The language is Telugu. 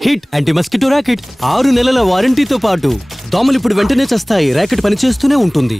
హిట్ యాంటీ మస్కిటో ర్యాకెట్ ఆరు నెలల వారంటీతో పాటు దోమలు ఇప్పుడు వెంటనే చస్తాయి. ర్యాకెట్ పనిచేస్తూనే ఉంటుంది.